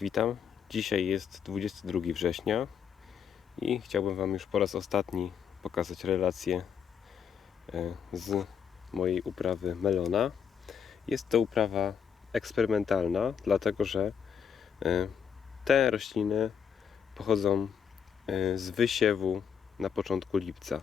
Witam. Dzisiaj jest 22 września i chciałbym Wam już po raz ostatni pokazać relację e, z mojej uprawy melona. Jest to uprawa eksperymentalna, dlatego że e, te rośliny pochodzą e, z wysiewu na początku lipca.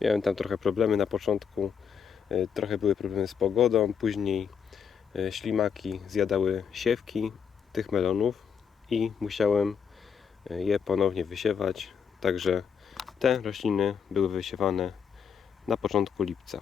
Miałem tam trochę problemy na początku, trochę były problemy z pogodą, później ślimaki zjadały siewki tych melonów i musiałem e, je ponownie wysiewać. Także te rośliny były wysiewane na początku lipca.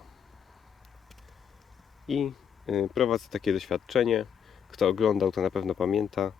I e, prowadzę takie doświadczenie. Kto oglądał, to na pewno pamięta,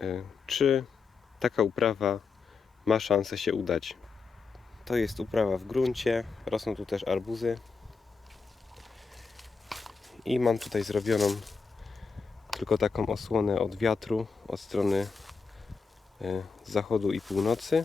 e, czy taka uprawa ma szansę się udać. To jest uprawa w gruncie, rosną tu też arbuzy. I mam tutaj zrobioną tylko taką osłonę od wiatru od strony e, zachodu i północy.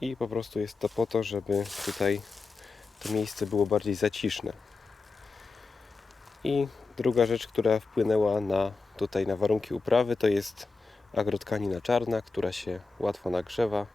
I po prostu jest to po to, żeby tutaj to miejsce było bardziej zaciszne. I druga rzecz, która wpłynęła na tutaj na warunki uprawy, to jest agrotkanina czarna, która się łatwo nagrzewa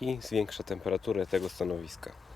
i zwiększa temperaturę tego stanowiska.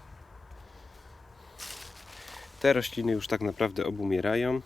Te rośliny już tak naprawdę obumierają.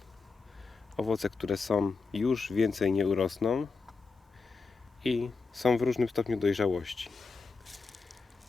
Owoce, które są, już więcej nie urosną i są w różnym stopniu dojrzałości.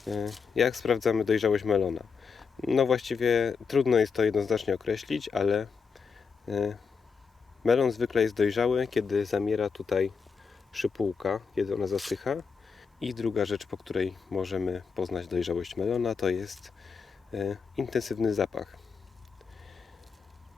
E, Jak sprawdzamy dojrzałość melona? No właściwie trudno jest to jednoznacznie określić, ale e, melon zwykle jest dojrzały, kiedy zamiera tutaj szypułka, kiedy ona zasycha. I druga rzecz, po której możemy poznać dojrzałość melona, to jest e, intensywny zapach.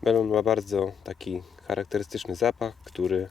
Melon ma bardzo taki charakterystyczny zapach, który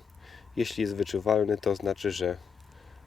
jeśli jest wyczuwalny, to znaczy, że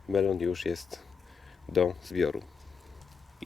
melon już jest do zbioru.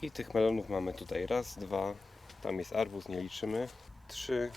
I tych melonów mamy tutaj raz, dwa, tam jest arbuz, nie liczymy. Trzy,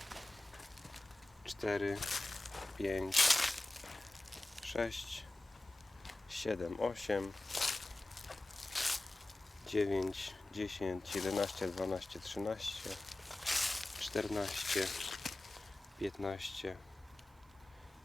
cztery, pięć, sześć, siedem, osiem, dziewięć, dziesięć, jedenaście, dwanaście, trzynaście, czternaście, 15,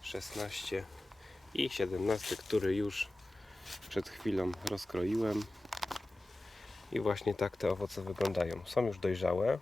16 i 17, który już przed chwilą rozkroiłem. I właśnie tak te owoce wyglądają. Są już dojrzałe.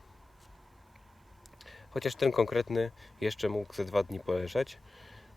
Chociaż ten konkretny jeszcze mógł ze dwa dni poleżeć,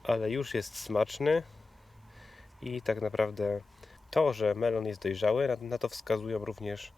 ale już jest smaczny i tak naprawdę to, że melon jest dojrzały, na, to wskazują również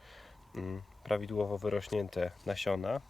mm, prawidłowo wyrośnięte nasiona.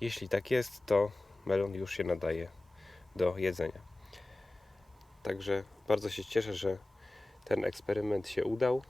Jeśli tak jest, to melon już się nadaje do jedzenia. Także bardzo się cieszę, że ten eksperyment się udał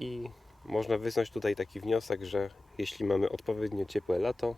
i można wysnuć tutaj taki wniosek, że jeśli mamy odpowiednio ciepłe lato,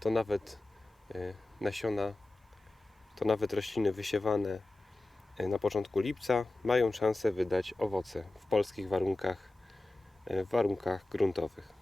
to nawet e, nasiona, to nawet rośliny wysiewane e, na początku lipca mają szansę wydać owoce w polskich warunkach, e, warunkach gruntowych.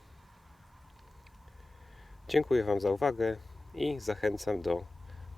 Dziękuję Wam za uwagę i zachęcam do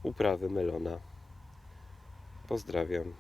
uprawy melona. Pozdrawiam.